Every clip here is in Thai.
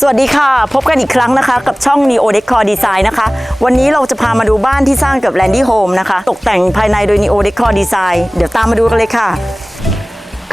สวัสดีค่ะ พบกันอีกครั้งนะคะ กับช่อง Neo Decor Design นะคะ วันนี้เราจะพามาดูบ้านที่สร้างกับ Landy Home นะคะ ตกแต่งภายในโดย Neo Decor Design เดี๋ยวตามมาดูกันเลยค่ะ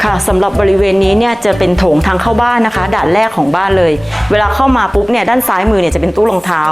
ค่ะสำหรับบริเวณนี้เนี่ยจะเป็นโถงทางเข้าบ้านนะคะ ด่านแรกของบ้านเลย เวลาเข้ามาปุ๊บเนี่ยด้านซ้ายมือเนี่ยจะเป็นตู้รองเท้า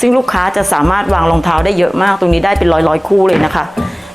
ซึ่งลูกค้าจะสามารถวางรองเท้าได้เยอะมาก ตรงนี้ได้เป็นร้อยร้อยๆคู่เลยนะคะ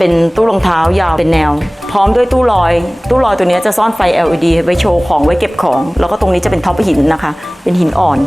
เป็นตู้รองเท้ายาวเป็นแนว พร้อมด้วยตู้ลอย ตู้ลอยตัวนี้จะซ่อนไฟ LED ไว้โชว์ของไว้เก็บของ แล้วก็ตรงนี้จะเป็นท็อปหินนะคะ เป็นหินอ่อน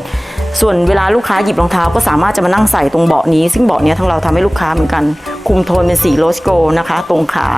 ส่วนเวลาลูกค้าหยิบรองเท้าก็สามารถจะมานั่งใส่ตรงเบาะนี้ ซึ่งเบาะนี้ยทางเราทำให้ลูกค้าเหมือนกัน คุมโทนเป็นสีโรสโกนะคะ ตรงขา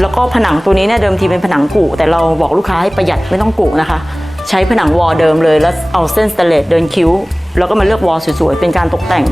แล้วก็ผนังตัวนี้เนี่ยเดิมทีเป็นผนังกุแต่เราบอกลูกค้าให้ประหยัดไม่ต้องกุนะคะ ใช้ผนังวอลเดิมเลยแล้วเอาเส้นสเตเลสเดินคิ้ว แล้วก็มาเลือกวอลสวยๆเป็นการตกแต่ง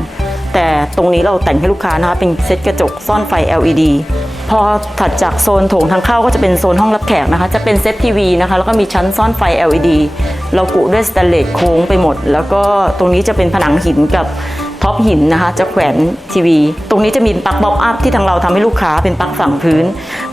แต่ตรงนี้เราแต่งให้ลูกค้านะคะเป็นเซตกระจกซ่อนไฟ LED พอถัดจากโซนโถงทางเข้าก็จะเป็นโซนห้องรับแขกนะคะ จะเป็นเซตทีวีนะคะ แล้วก็มีชั้นซ่อนไฟ LED เรากุด้วยสแตนเลสโค้งไปหมด แล้วก็ตรงนี้จะเป็นผนังหินกับท็อปหินนะคะ จะแขวนทีวี ตรงนี้จะมีปลั๊กบ๊อบอัพที่ทางเราทำให้ลูกค้าเป็นปลั๊กฝั่งพื้น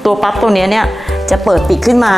ตัวปลั๊กตัวเนี้ยเนี่ยจะเปิดปิดขึ้นมา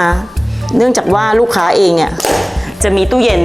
เนื่องจากว่าลูกค้าเองเนี่ยจะมีตู้เย็น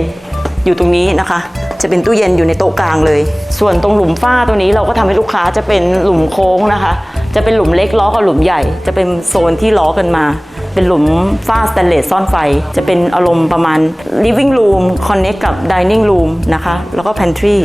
อยู่ตรงนี้นะคะ จะเป็นตู้เย็นอยู่ในโต๊ะกลางเลย ส่วนตรงหลุมฝ้าตัวนี้เราก็ทำให้ลูกค้าจะเป็นหลุมโค้งนะคะ จะเป็นหลุมเล็กล้อกับหลุมใหญ่ จะเป็นโซนที่ล้อกันมา เป็นหลุมฝ้าสแตนเลสซ่อนไฟ จะเป็นอารมณ์ประมาณ living room connect กับ dining room นะคะ แล้วก็ pantry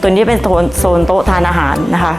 ตัวนี้เป็นโซนโต๊ะทานอาหารนะคะ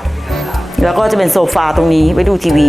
แล้วก็จะเป็นโซฟาตรงนี้ไว้ดูทีวี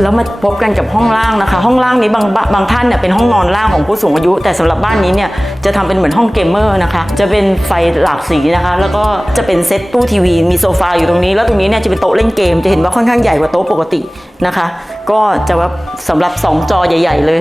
แล้วมาพบกันกับห้องล่างนะคะ ห้องล่างนี้บางบางท่านเนี่ยเป็นห้องนอนล่างของผู้สูงอายุ แต่สำหรับบ้านนี้เนี่ยจะทำเป็นเหมือนห้องเกมเมอร์นะคะ จะเป็นไฟหลากสีนะคะ แล้วก็จะเป็นเซตตู้ทีวี มีโซฟาอยู่ตรงนี้ แล้วตรงนี้เนี่ยจะเป็นโต๊ะเล่นเกม จะเห็นว่าค่อนข้างใหญ่กว่าโต๊ะปกตินะคะ ก็จะว่าสำหรับ 2 จอใหญ่ ๆ เลย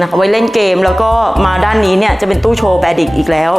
นะคะไว้เล่นเกมแล้วก็มาด้านนี้เนี่ยจะเป็นตู้โชว์แบดิกอีกแล้ว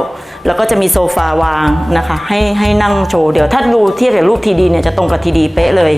แล้วก็จะมีโซฟาวางนะคะ ให้ให้นั่งโชว์เดี๋ยวถ้าดูเทียบกับรูปทีดีเนี่ยจะตรงกับทีดีเป๊ะเลย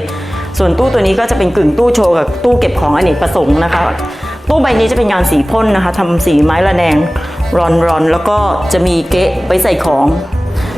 ส่วนตู้ตัวนี้ก็จะเป็นกึ่งตู้โชว์กับตู้เก็บของอเนกประสงค์นะคะ ตู้ใบนี้จะเป็นงานสีพ่นนะคะทำสีไม้ระแนงรอนรอนแล้วก็จะมีเก๊ะไว้ใส่ของ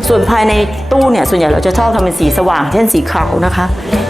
ส่วนภายในตู้เนี่ยส่วนใหญ่เราจะชอบทำเป็นสีสว่าง เช่นสีขาวนะคะ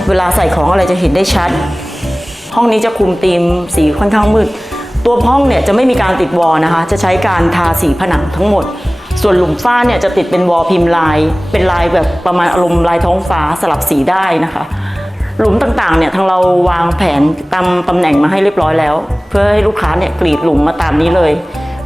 เวลาใส่ของอะไรจะเห็นได้ชัด ห้องนี้จะคุมธีมสีค่อนข้างมืด ตัวห้องเนี่ยจะไม่มีการติดวอลนะคะ จะใช้การทาสีผนังทั้งหมดส่วนหลุมฝ้าเนี่ยจะติดเป็นวอลพิมพ์ลาย เป็นลายแบบประมาณอารมณ์ลายท้องฟ้าสลับสีได้นะคะ หลุมต่างๆเนี่ยทางเราวางแผนตามตำแหน่งมาให้เรียบร้อยแล้ว เพื่อให้ลูกค้าเนี่ยกรีดหลุมมาตามนี้เลย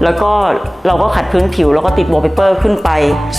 แล้วก็เราก็ขัดพื้นผิวแล้วก็ติดวอลเปเปอร์ขึ้นไป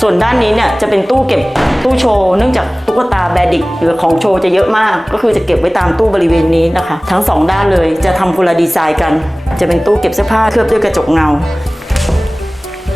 ส่วนด้านนี้เนี่ยจะเป็นตู้เก็บตู้โชว์เนื่องจากตุ๊กตาแบดิกหรือของโชว์จะเยอะมาก ก็คือจะเก็บไว้ตามตู้บริเวณนี้นะคะ ทั้งสองด้านเลยจะทำคนละดีไซน์กัน จะเป็นตู้เก็บเสื้อผ้าเคลือบด้วยกระจกเงา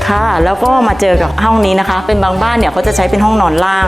ค่ะแล้วก็มาเจอกับห้องนี้นะคะ เป็นบางบ้านเนี่ยเขาจะใช้เป็นห้องนอนล่าง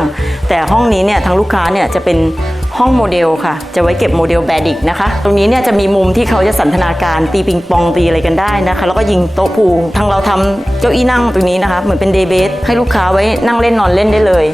แต่ห้องนี้เนี่ยทางลูกค้าเนี่ยจะเป็น ห้องโมเดลค่ะ จะไว้เก็บโมเดลแบดิกนะคะ ตรงนี้เนี่ยจะมีมุมที่เขาจะสันทนาการตีปิงปองตีอะไรกันได้นะคะ แล้วก็ยิงโต๊ะพูทางเราทำเก้าอี้นั่งตรงนี้นะคะ เหมือนเป็นเดย์เบสให้ลูกค้าไว้นั่งเล่นนอนเล่นได้เลย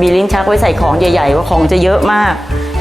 มีลิ้นชักไว้ใส่ของใหญ่ๆ ว่าของจะเยอะมาก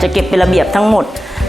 จะเก็บเป็นระเบียบทั้งหมด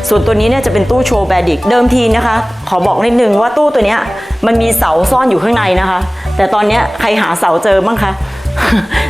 ส่วนตัวนี้เนี่ยจะเป็นตู้โชว์แบดิก เดิมทีนะคะ ขอบอกนิดนึงว่าตู้ตัวเนี้ยมันมีเสาซ่อนอยู่ข้างในนะคะ แต่ตอนเนี้ยใครหาเสาเจอบ้างคะ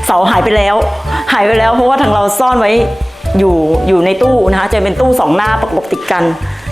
เสาหายไปแล้ว หายไปแล้วเพราะว่าทางเราซ่อนไว้ อยู่อยู่ในตู้นะคะจะเป็นตู้สองหน้าประกบติดกัน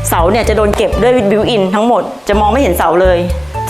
เสาเนี่ยจะโดนเก็บด้วยบิวอินทั้งหมดจะมองไม่เห็นเสาเลย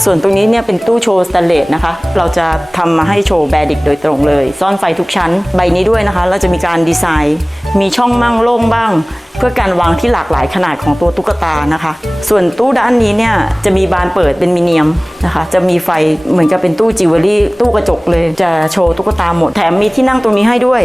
ส่วนตรงนี้เนี่ยเป็นตู้โชว์สแตนเลสนะคะ เราจะทำมาให้โชว์แบดิกโดยตรงเลย ซ่อนไฟทุกชั้น ใบนี้ด้วยนะคะ เราจะมีการดีไซน์ มีช่องมั่งโล่งบ้าง เพื่อการวางที่หลากหลายขนาดของตัวตุ๊กตานะคะ ส่วนตู้ด้านนี้เนี่ยจะมีบานเปิดเป็นมิเนียมนะคะ จะมีไฟเหมือนกับเป็นตู้จิวเวลรี่ตู้กระจกเลย จะโชว์ตุ๊กตาหมดแถมมีที่นั่งตรงนี้ให้ด้วย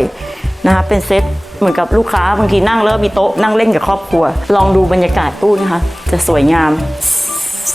นะคะเป็นเซตเหมือนกับลูกค้าบางทีนั่งแล้วมีโต๊ะนั่งเล่นกับครอบครัว ลองดูบรรยากาศตู้นะคะ จะสวยงาม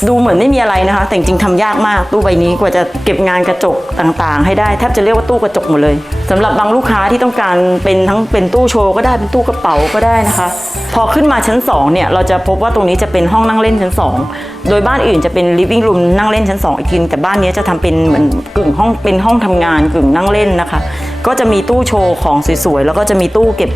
ดูเหมือนไม่มีอะไรนะคะ แต่จริงทำยากมากตู้ใบนี้กว่าจะเก็บงานกระจกต่างๆ ให้ได้แทบจะเรียกว่าตู้กระจกหมดเลยสำหรับบางลูกค้าที่ต้องการเป็นทั้งเป็นตู้โชว์ก็ได้เป็นตู้กระเป๋าก็ได้นะคะ พอขึ้นมาชั้น2เนี่ยเราจะพบว่าตรงนี้จะเป็นห้องนั่งเล่นชั้น 2 โดยบ้านอื่นจะเป็น living room นั่งเล่นชั้น 2 อีกทีแต่บ้านนี้จะทำเป็นเหมือนกึ่งห้องเป็นห้องทำงานกึ่งนั่งเล่นนะคะ ก็จะมีตู้โชว์ของสวยๆแล้วก็จะมีตู้เก็บ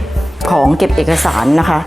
ของเก็บเอกสารนะคะ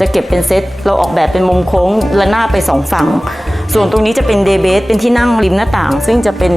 จะเก็บเป็นเซตเราออกแบบเป็นมุมโค้งและหน้าไปสองฝั่ง ส่วนตรงนี้จะเป็นเดย์เบสเป็นที่นั่งริมหน้าต่าง ซึ่งจะเป็น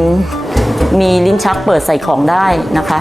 มีลิ้นชักเปิดใส่ของได้นะคะ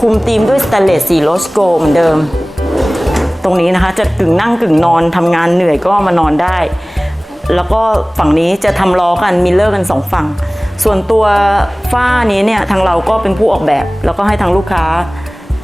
คุมธีมด้วยสแตนเลสสีโลสโกเหมือนเดิม ตรงนี้นะคะ จะกึ่งนั่งกึ่งนอนทำงานเหนื่อยก็มานอนได้ แล้วก็ฝั่งนี้จะทำล้อกันมิลเลอร์กันสองฝั่ง ส่วนตัวฝ้านี้เนี่ยทางเราก็เป็นผู้ออกแบบ แล้วก็ให้ทางลูกค้า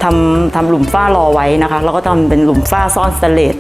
ทำทำหลุมฝ้ารอไว้นะคะแล้วก็ทำเป็นหลุมฝ้าซ่อนสเตเลส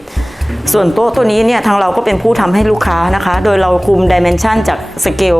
ส่วนโต๊ะตัวนี้เนี่ยทางเราก็เป็นผู้ทำให้ลูกค้านะคะ โดยเราคุมดิเมนชันจากสเกล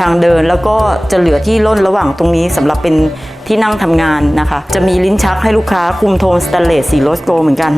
ทางเดิน แล้วก็จะเหลือที่ล่นระหว่างตรงนี้สำหรับเป็นที่นั่งทำงานนะคะ จะมีลิ้นชักให้ลูกค้าคุมโทนสเตนเลสสีโรสโกลเหมือนกัน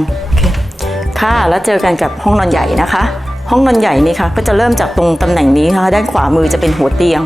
ค่ะ แล้วเจอกันกับห้องนอนใหญ่นะคะ ห้องนอนใหญ่นี่ค่ะ ก็จะเริ่มจากตรงตำแหน่งนี้ค่ะ ด้านขวามือจะเป็นหัวเตียง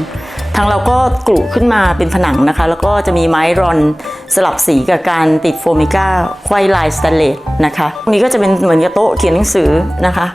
ทางเราก็กลุขึ้นมาเป็นผนังนะคะ แล้วก็จะมีไม้รอนสลับสีกับการติดโฟมิก้าไขว้ลายสแตนเลสนะคะตรงนี้ก็จะเป็นเหมือนกับโต๊ะเขียนหนังสือนะคะ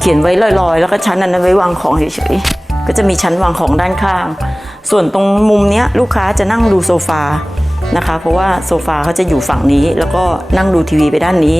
เขียนไว้ลอยๆ แล้วก็ชั้นนั้นไว้วางของเฉยๆ ก็จะมีชั้นวางของด้านข้าง ส่วนตรงมุมนี้ลูกค้าจะนั่งดูโซฟานะคะ เพราะว่าโซฟาเขาจะอยู่ฝั่งนี้ แล้วก็นั่งดูทีวีไปด้านนี้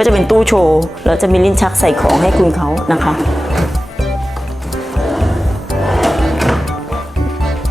ก็จะเป็นตู้โชว์แล้วจะมีลิ้นชักใส่ของให้คุณเขานะคะ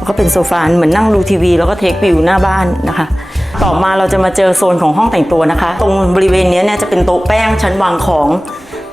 ก็เป็นโซฟาเหมือนนั่งดูทีวี แล้วก็เทควิวหน้าบ้านนะคะ ต่อมาเราจะมาเจอโซนของห้องแต่งตัวนะคะ ตรงบริเวณนี้เนี่ยจะเป็นโต๊ะแป้งชั้นวางของ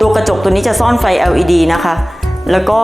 ตัวกระจกตัวนี้จะซ่อนไฟ LED นะคะ แล้วก็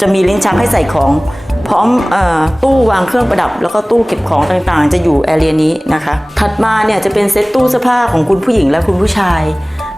จะมีลิ้นชักให้ใส่ของ พร้อมอตู้วางเครื่องประดับ แล้วก็ตู้เก็บของต่างๆ จะอยู่แอเรียนี้นะคะ ถัดมาเนี่ยจะเป็นเซตตู้เสื้อผ้าของคุณผู้หญิงและคุณผู้ชาย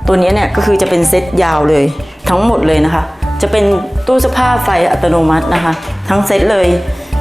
ตัวนี้เนี่ยก็คือจะเป็นเซตยาวเลยทั้งหมดเลยนะคะ จะเป็นตู้เสื้อผ้าไฟอัตโนมัตินะคะ ทั้งเซตเลย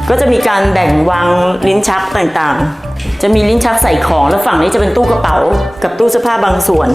ก็จะมีการแบ่งวางลิ้นชักต่างๆ จะมีลิ้นชักใส่ของ แล้วฝั่งนี้จะเป็นตู้กระเป๋า กับตู้เสื้อผ้าบางส่วน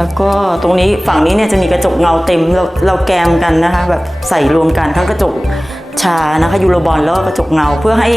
แล้วก็ตรงนี้ฝั่งนี้เนี่ยจะมีกระจกเงาเต็มเราเราแกมกันนะคะแบบใส่รวมกันทั้งกระจกชานะคะยูโรบอลแล้วก็กระจกเงา เพื่อให้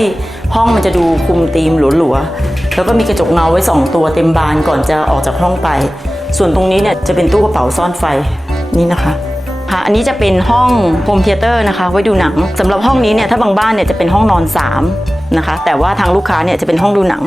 ห้องมันจะดูคุมธีมหลัวๆแล้วก็มีกระจกเงาไว้ 2 ตัวเต็มบานก่อนจะออกจากห้องไป ส่วนตรงนี้เนี่ยจะเป็นตู้กระเป๋าซ่อนไฟนี่นะคะค่ะอันนี้จะเป็นห้องโฮมเทเตอร์นะคะ ไว้ดูหนังสำหรับห้องนี้เนี่ยถ้าบางบ้านเนี่ยจะเป็นห้องนอน3นะคะแต่ว่าทางลูกค้าเนี่ยจะเป็นห้องดูหนัง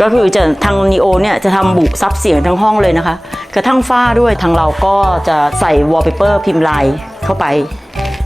ก็คือจะทางนีโอเนี่ยจะทำบุซับเสียงทั้งห้องเลยนะคะกระทั่งฝ้าด้วยทางเราก็จะใส่วอลเปเปอร์พิมพ์ลายเข้าไป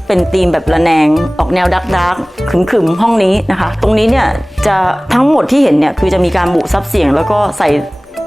เป็นธีมแบบระแนงออกแนวดักดักขึมขึมห้องนี้นะคะ ตรงนี้เนี่ยจะทั้งหมดที่เห็นเนี่ยคือจะมีการบุซับเสียงแล้วก็ใส่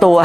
ตัว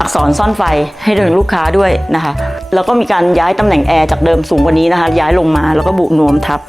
อักษรซ่อนไฟให้ถึงลูกค้าด้วยนะคะ แล้วก็มีการย้ายตำแหน่งแอร์จากเดิมสูงกว่านี้นะคะ ย้ายลงมาแล้วก็บุนวมทับ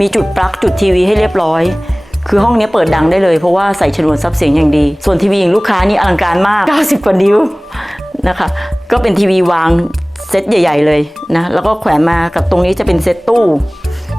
มีจุดปลั๊กจุดทีวีให้เรียบร้อย คือห้องนี้เปิดดังได้เลยเพราะว่าใส่ชนวนซับเสียงอย่างดี ส่วนทีวีของลูกค้านี่อลังการมาก 90 กว่านิ้วนะคะ ก็เป็นทีวีวางเซตใหญ่ ๆ เลยนะ แล้วก็แขวนมากับตรงนี้จะเป็นเซตตู้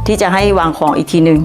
ที่จะให้วางของอีกทีหนึ่ง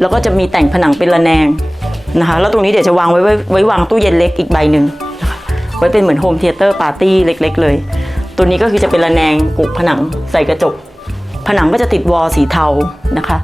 แล้วก็จะมีแต่งผนังเป็นระแนงนะคะ แล้วตรงนี้เดี๋ยวจะวางไว้ไว้ไว้วางตู้เย็นเล็กอีกใบหนึ่งนะคะไว้เป็นเหมือนโฮมเทเตอร์ปาร์ตี้เล็ก ๆ เลย ตัวนี้ก็คือจะเป็นระแนงกุผนังใส่กระจก ผนังก็จะติดวอลสีเทานะคะ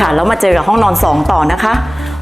ค่ะแล้วมาเจอกับห้องนอน 2 ต่อนะคะ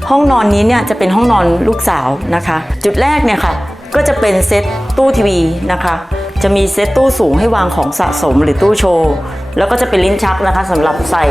ห้องนอนนี้เนี่ยจะเป็นห้องนอนลูกสาวนะคะ จุดแรกเนี่ยค่ะ ก็จะเป็นเซตตู้ทีวีนะคะ จะมีเซตตู้สูงให้วางของสะสมหรือตู้โชว์ แล้วก็จะเป็นลิ้นชักนะคะสำหรับใส่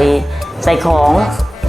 ใส่ของ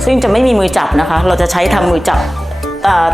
ซึ่งจะไม่มีมือจับนะคะ เราจะใช้ทำมือจับ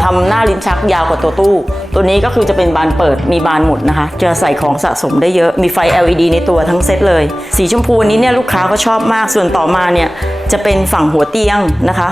ทำหน้าลิ้นชักยาวกว่าตัวตู้ ตัวนี้ก็คือจะเป็นบานเปิดมีบานหมุดนะคะ จะใส่ของสะสมได้เยอะมีไฟ LED ในตัวทั้งเซตเลย สีชมพูนี้เนี่ยลูกค้าก็ชอบมากส่วนต่อมาเนี่ยจะเป็นฝั่งหัวเตียงนะคะ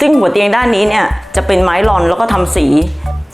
ซึ่งหัวเตียงด้านนี้เนี่ยจะเป็นไม้ลอนแล้วก็ทำสี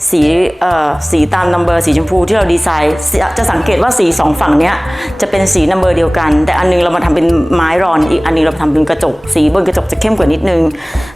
สีเอ่อสีตามนัมเบอร์สีชมพูที่เราดีไซน์ จะสังเกตว่าสีสองฝั่งเนี้ยจะเป็นสีนัมเบอร์เดียวกัน แต่อันนึงเรามาทำเป็นไม้รอนอีกอันนึงเราทำเป็นกระจก สีบนกระจกจะเข้มกว่านิดนึง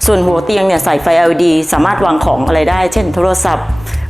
ส่วนหัวเตียงเนี่ยใส่ไฟ LED สามารถวางของอะไรได้ เช่น โทรศัพท์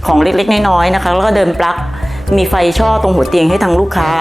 ของเล็กๆน้อยๆนะคะแล้วก็เดินปลั๊กมีไฟช่อตรงหัวเตียงให้ทางลูกค้า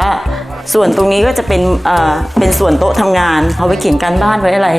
ส่วนตรงนี้ก็จะเป็นเอ่อเป็นส่วนโต๊ะทำงานเอาไว้เขียนการบ้านไว้อะไร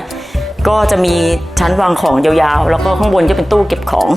ก็จะมีชั้นวางของยาวๆ แล้วก็ข้างบนจะเป็นตู้เก็บของ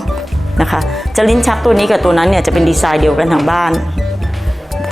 นะคะจะลิ้นชักตัวนี้กับตัวนั้นเนี่ยจะเป็นดีไซน์เดียวกันทางบ้าน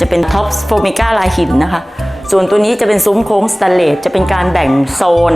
จะเป็นท็อปโฟมิก้าลายหินนะคะส่วนตัวนี้จะเป็นซุ้มโค้งสแตนเลสจะเป็นการแบ่งโซน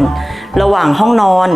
ระหว่างห้องนอน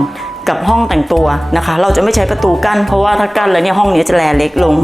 กับห้องแต่งตัวนะคะ เราจะไม่ใช้ประตูกั้น เพราะว่าถ้ากั้นแล้วเนี่ยห้องนี้จะแลเล็กลง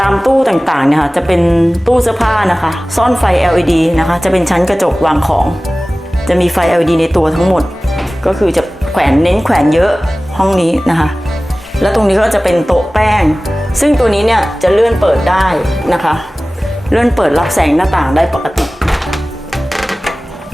ตามตู้ต่างๆเนี่ยค่ะจะเป็นตู้เสื้อผ้านะคะ ซ่อนไฟ LED นะคะ จะเป็นชั้นกระจกวางของ จะมีไฟ LED ในตัวทั้งหมด ก็คือจะแขวนเน้นแขวนเยอะห้องนี้นะคะ แล้วตรงนี้ก็จะเป็นโต๊ะแป้ง ซึ่งตัวนี้เนี่ยจะเลื่อนเปิดได้นะคะ เลื่อนเปิดรับแสงหน้าต่างได้ปกติ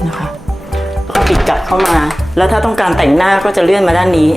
นะคะก็ปิดกลับเข้ามา แล้วถ้าต้องการแต่งหน้าก็จะเลื่อนมาด้านนี้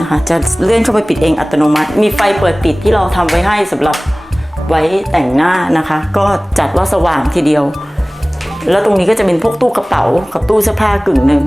นะคะจะเลื่อนเข้าไปปิดเองอัตโนมัติ มีไฟเปิดปิดที่เราทำไว้ให้สำหรับไว้แต่งหน้านะคะ ก็จัดว่าสว่างทีเดียว แล้วตรงนี้ก็จะเป็นพวกตู้กระเป๋ากับตู้เสื้อผ้ากึ่งหนึ่ง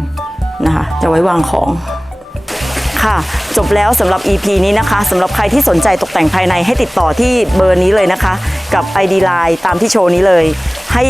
นะคะ จะไว้วางของ ค่ะ จบแล้วสำหรับ EP นี้นะคะสำหรับใครที่สนใจตกแต่งภายในให้ติดต่อที่เบอร์นี้เลยนะคะ กับ ID Line ตามที่โชว์นี้เลย ให้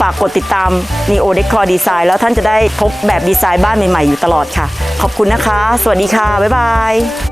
ฝากกดติดตาม Neo Decor Design แล้วท่านจะได้พบแบบดีไซน์บ้านใหม่ๆอยู่ตลอดค่ะ ขอบคุณนะคะ สวัสดีค่ะ บ๊ายบาย